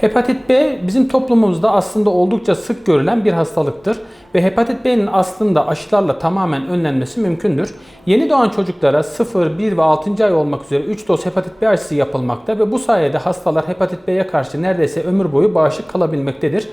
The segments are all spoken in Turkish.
Hepatit B bizim toplumumuzda aslında oldukça sık görülen bir hastalıktır ve hepatit B'nin aslında aşılarla tamamen önlenmesi mümkündür. Yeni doğan çocuklara 0, 1 ve 6. ay olmak üzere 3 doz hepatit B aşısı yapılmakta ve bu sayede hastalar hepatit B'ye karşı neredeyse ömür boyu bağışık kalabilmektedir.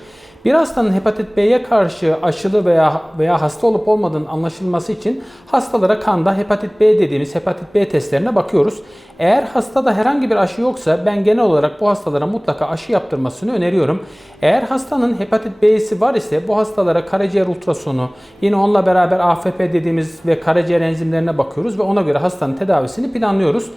Bir hastanın hepatit B'ye karşı aşılı veya veya hasta olup olmadığının anlaşılması için hastalara kanda hepatit B dediğimiz hepatit B testlerine bakıyoruz. Eğer hastada herhangi bir aşı yoksa ben genel olarak bu hastalara mutlaka aşı yaptırmasını öneriyorum. Eğer hastanın hepatit B'si var ise bu hastalara karaciğer ultrasonu, yine onunla beraber AFP dediğimiz ve karaciğer enzimlerine bakıyoruz ve ona göre hastanın tedavisini planlıyoruz.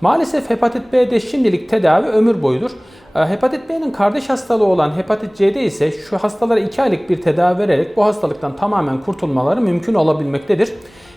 Maalesef hepatit B'de şimdilik tedavi ömür boyudur. Ee, Hepatit B'nin kardeş hastalığı olan hepatit C'de ise şu hastalara 2 aylık bir tedavi vererek bu hastalıktan tamamen kurtulmaları mümkün olabilmektedir.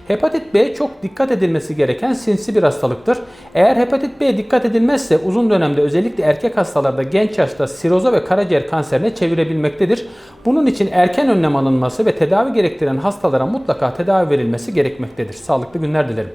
Hepatit B çok dikkat edilmesi gereken sinsi bir hastalıktır. Eğer hepatit B dikkat edilmezse uzun dönemde özellikle erkek hastalarda genç yaşta siroza ve karaciğer kanserine çevirebilmektedir. Bunun için erken önlem alınması ve tedavi gerektiren hastalara mutlaka tedavi verilmesi gerekmektedir. Sağlıklı günler dilerim.